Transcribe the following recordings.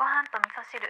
ご飯と味噌汁。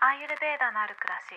アーユルベーダのある暮らし。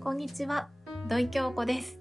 こんにちは。土井京子です、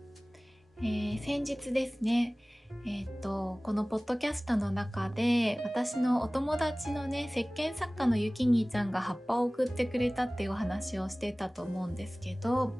えー先日ですね。えーっとこのポッドキャストの中で私のお友達のね石鹸作家のゆきにーちゃんが葉っぱを送ってくれたっていうお話をしてたと思うんですけど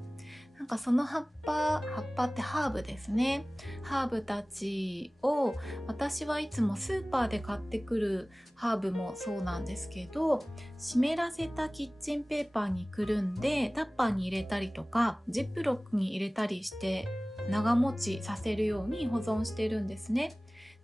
なんかその葉っぱ葉っぱってハーブですねハーブたちを私はいつもスーパーで買ってくるハーブもそうなんですけど湿らせたキッチンペーパーにくるんでタッパーに入れたりとかジップロックに入れたりして長持ちさせるように保存してるんですね。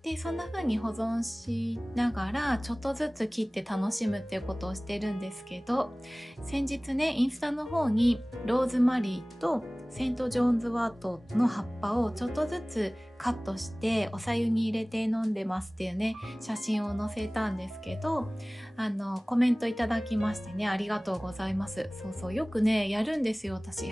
でそんな風に保存しながらちょっとずつ切って楽しむっていうことをしてるんですけど先日ねインスタの方にローズマリーとセント・ジョーンズワートの葉っぱをちょっとずつカットしてお茶湯に入れて飲んでますっていうね写真を載せたんですけどあのコメントいただきましてねありがとうございます。そうそうよくねやるんですよ。私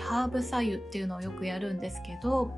ハーブ茶湯っていうのをよくやるんですけど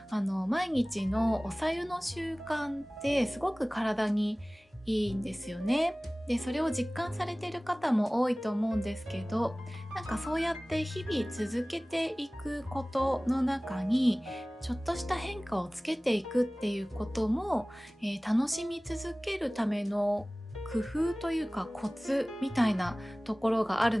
あの毎日のお茶湯の習慣ってすごく体にいいんですよね。でそれを実感されてる方も多いと思うんですけどなんかそうやって日々続けていくことの中にちょっとした変化をつけていくっていうことも、えー楽しみ続けるための工夫というかコツみたいなところがある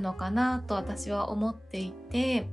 のかなと私は思っていて、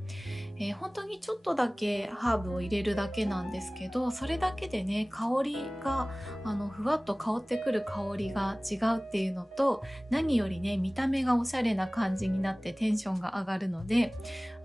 えー本当にちょっとだけハーブを入れるだけなんですけどそれだけでね香りがあのふわっと香ってくる香りが違うっていうのと何よりね見た目がおしゃれな感じになってテンションが上がるので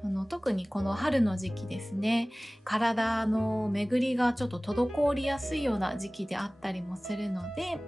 あの特にこの春の時期ですね体の巡りがちょっと滞りやすいような時期であったりもするので、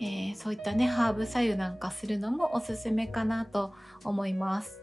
えーそういったねハーブ左右なんかするのもおすすめかなと思います。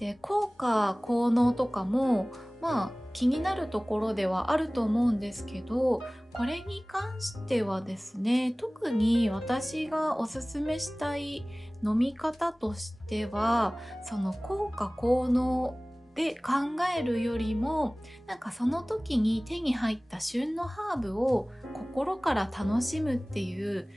で効果効能とかもまあ気になるところではあると思うんですけどこれに関してはですね特に私がおすすめしたい飲み方としてはその効果効能で考えるよりもなんかその時に手に入った旬のハーブを心から楽しむっていう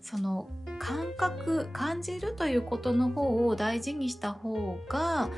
その感覚感じるということの方を大事にした方が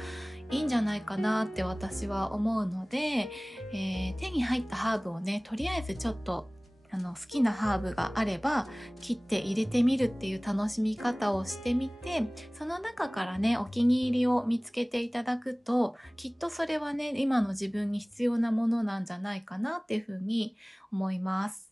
いいんじゃないかなって私は思うので、えー手に入ったハーブをねとりあえずちょっとあの好きなハーブがあれば切って入れてみるっていう楽しみ方をしてみてその中からねお気に入りを見つけていただくときっとそれはね今の自分に必要なものなんじゃないかなっていうふうに思います。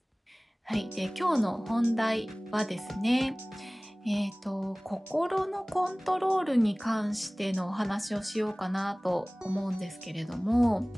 はい、で今日の本題はですねえー、と心のコントロールに関してのお話をしようかなと思うんですけれども、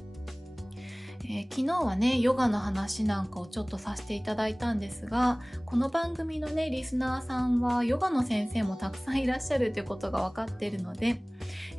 えー昨日はねヨガの話なんかをちょっとさせていただいたんですがこの番組のねリスナーさんはヨガの先生もたくさんいらっしゃるということが分かっているので、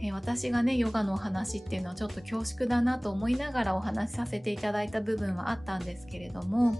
えー私がねヨガのお話っていうのはちょっと恐縮だなと思いながらお話しさせていただいた部分はあったんですけれども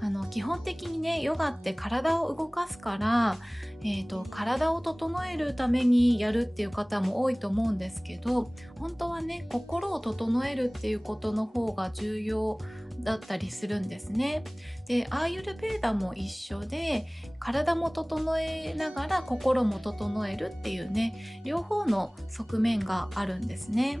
あの基本的にねヨガって体を動かすから、えー、と体を整えるためにやるっていう方も多いと思うんですけど本当はね心を整えるっていうことの方が重要だったりするんですね。でアーユルベーダも一緒で体も整えながら心も整えるっていうね両方の側面があるんですね。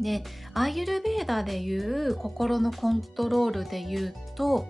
でアーユルベーダでいう心のコントロールでいうと、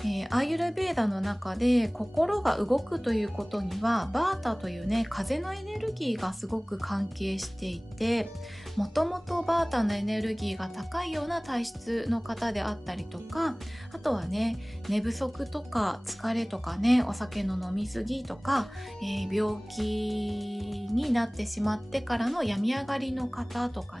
えーアーユルベーダの中で心が動くということにはバータというね風のエネルギーがすごく関係していてもともとバータのエネルギーが高いような体質の方であったりとかあとはね寝不足とか疲れとかねお酒の飲み過ぎとか、えー病気なってしまってからの病み上がりの方とか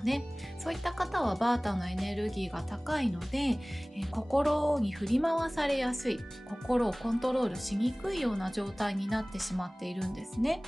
ねそういった方はバータのエネルギーが高いので、え心に振り回されやすい心をコントロールしにくいような状態になってしまっているんですね。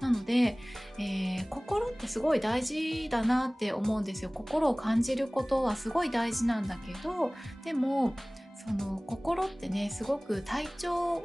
なので、えー心ってすごい大事だなって思うんですよ。心を感じることはすごい大事なんだけどでもその心ってねすごく体調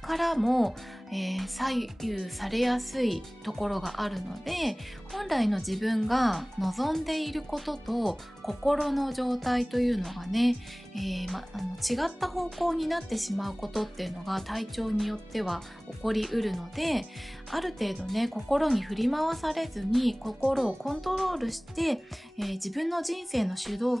からも、えー左右されやすいところがあるので本来の自分が望んでいることと心の状態というのがね、えー、ま、あの違った方向になってしまうことっていうのが体調によっては起こりうるのである程度ね心に振り回されずに心をコントロールして、えー、自分の人生の主導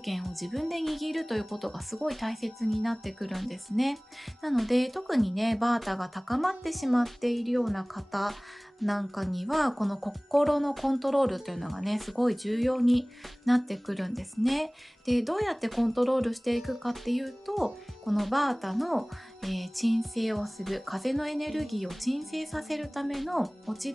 権を自分で握るということがすごい大切になってくるんですね。なので特にねバータが高まってしままっているような方なんかにはこの心のコントロールというのがねすごい重要になってくるんですね。でどうやってコントロールしていくかっていうとこのバータの、えー、鎮静をする風のエネルギーを鎮静させるための落ち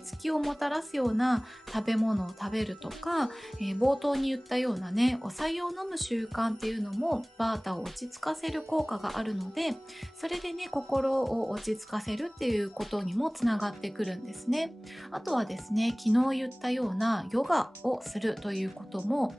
着きをもたらすような食べ物を食べるとか、えー、冒頭に言ったようなねお酒を飲む習慣っていうのもバータを落ち着かせる効果があるのでそれでね心を落ち着かせるっていうことにもつながってくるんですね。あとはですね昨日言ったようなヨガをするということも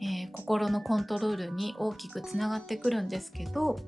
えー、心のコントロールに大きくつながってくるんですけど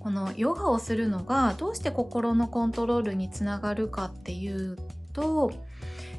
このヨガをするのがどうして心のコントロールにつながるかっていうと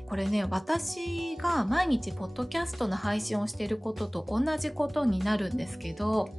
これね私が毎日ポッドキャストの配信をしていることと同じことになるんですけど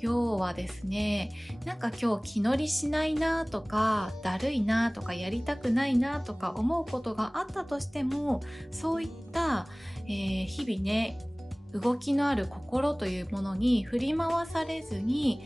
要はですねなんか今日気乗りしないなとかだるいなとかやりたくないなとか思うことがあったとしてもそういった、えー、日々ね動きのある心というものに振り回されずに、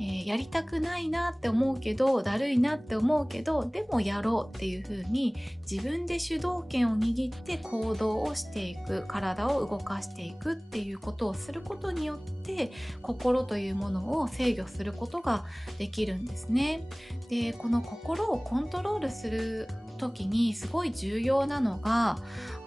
えー、やりたくないなって思うけどだるいなって思うけどでもやろうっていう風に自分で主導権を握って行動をしていく体を動かしていくっていうことをすることによって心というものを制御することができるんですね。でこの心をコントロールする時にすごい重要なのが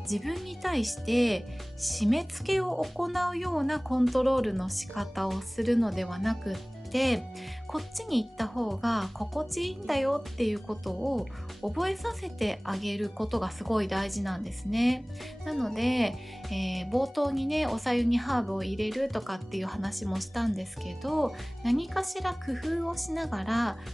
自分に対して締め付けを行うようなコントロールの仕方をするのではなくってこっちに行った方が心地いいんだよっていうことを覚えさせてあげることがすごい大事なんですね。なので、えー、冒頭にねおさゆにハーブを入れるとかっていう話もしたんですけど何かしら工夫をしながら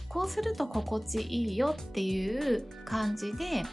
こうすると心地いいよっていう感じで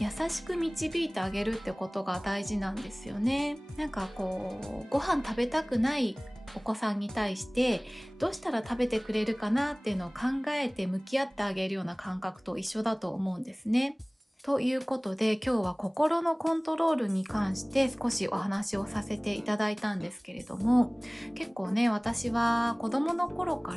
優しく導いてあげるってことが大事なんですよねなんかこうご飯食べたくないお子さんに対してどうしたら食べてくれるかなっていうのを考えて向き合ってあげるような感覚と一緒だと思うんですね。ということで今日は心のコントロールに関して少しお話をさせていただいたんですけれども結構ね私は子供の頃か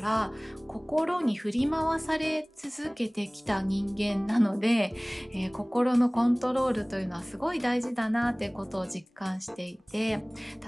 ら心に振り回され続けてきた人間なので、えー、心のコントロールというのはすごい大事だなってことを実感していて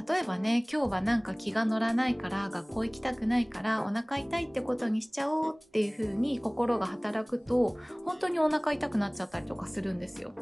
例えばね今日はなんか気が乗らないから学校行きたくないからお腹痛いってことにしちゃおうっていう風に心が働くと本当にお腹痛くなっちゃったりとかするるんですよ。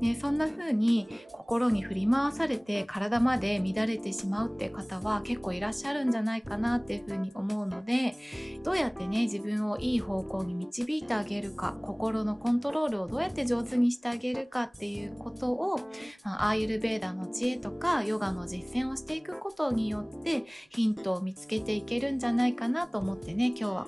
ね、そんな風に心に振り回されて体まで乱れてしまうって方は結構いらっしゃるんじゃないかなっていう風に思うのでどうやってね自分をいい方向に導いてあげるか心のコントロールをどうやって上手にしてあげるかっていうことを、アーユルベーダの知恵とかヨガの実践をしていくことによってヒントを見つけていけるんじゃないかなと思ってね今日は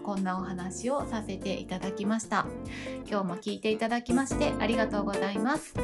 こんなお話をさせていただきました今日も聞いていただきましてありがとうとうございます。